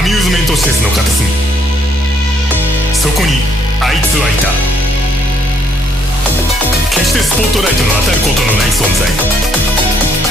アミューズメント施設の片隅。そこにあいつはいた。決してスポットライトの当たることのない存在。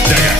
だが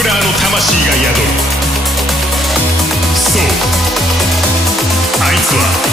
プラーの魂が宿る。そう。あいつは。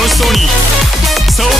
楽しそうに。そうだ。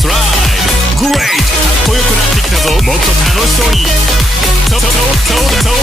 トライグレートかっこよくなってきたぞ。もっと楽しそうに。そうそうそうだそう